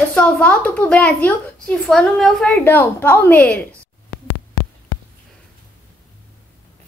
Eu só volto pro Brasil se for no meu verdão, Palmeiras.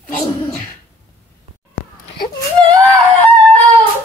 Venha! Não!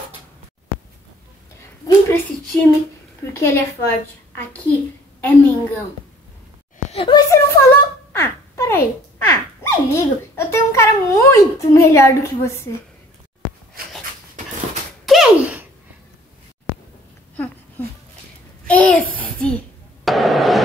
Vim pra esse time porque ele é forte. Aqui é Mengão. Mas você não falou? Ah, peraí. Ah, nem ligo. Eu tenho um cara muito melhor do que você. Quem? Esse.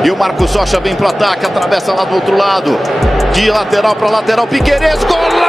E o Marcos Rocha vem pro ataque, atravessa lá do outro lado. De lateral para lateral, Piqueires, golaço!